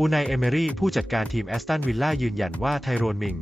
อูไนเอเมรีผู้จัดการทีมแอสตันวิลล่ายืนยันว่าไทโรนมิง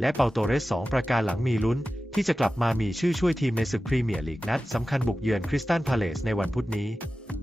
และเปาโตเรสสองประการหลังมีลุ้น ที่จะกลับมามีชื่อช่วยทีมในศึกพรีเมียร์ลีกนัดสำคัญบุกเยือนคริสตันพาเลสในวันพุธนี้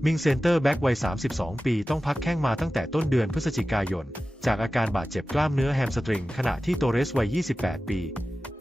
มิงเซนเตอร์แบ็กวัย 32 ปีต้องพักแข้งมาตั้งแต่ต้นเดือนพฤศจิกายน จากอาการบาดเจ็บกล้ามเนื้อแฮมสตริง ขณะที่โตเรสวัย 28 ปี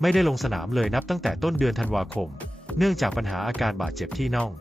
ไม่ได้ลงสนามเลยนับตั้งแต่ต้นเดือนธันวาคม เนื่องจากปัญหาอาการบาดเจ็บที่น่อง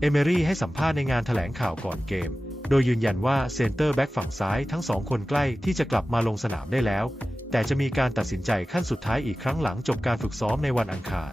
เอเมรี่ให้สัมภาษณ์ในงานแถลงข่าวก่อนเกม โดยยืนยันว่าเซนเตอร์แบ็กฝั่งซ้ายทั้งสองคนใกล้ที่จะกลับมาลงสนามได้แล้ว แต่จะมีการตัดสินใจขั้นสุดท้ายอีกครั้งหลังจบการฝึกซ้อมในวันอังคาร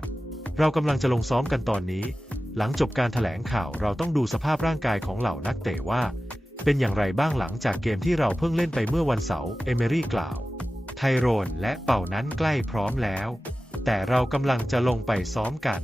เรากำลังจะลงซ้อมกันตอนนี้ หลังจบการแถลงข่าวเราต้องดูสภาพร่างกายของเหล่านักเตะว่า เป็นอย่างไรบ้างหลังจากเกมที่เราเพิ่งเล่นไปเมื่อวันเสาร์เอเมรี่กล่าว ไทโรนและเป่านั้นใกล้พร้อมแล้ว แต่เรากำลังจะลงไปซ้อมกัน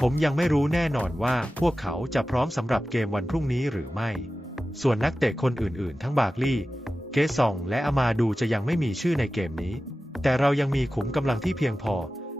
ผมยังไม่รู้แน่นอนว่าพวกเขาจะพร้อมสำหรับเกมวันพรุ่งนี้หรือไม่ ส่วนนักเตะคนอื่นๆ ทั้งบาร์กลีย์เกซอง และอามาดูจะยังไม่มีชื่อในเกมนี้ แต่เรายังมีขุมกำลังที่เพียงพอ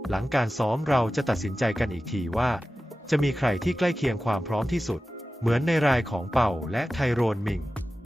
หลังการซ้อมเราจะตัดสินใจกันอีกทีว่า จะมีใครที่ใกล้เคียงความพร้อมที่สุด เหมือนในรายของเป่าและไทโรนมิง